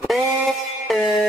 Música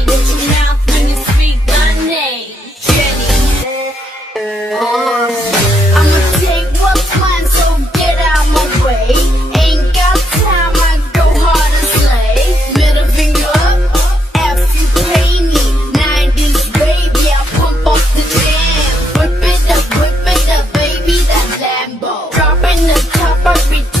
I'd be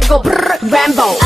Go Rambo.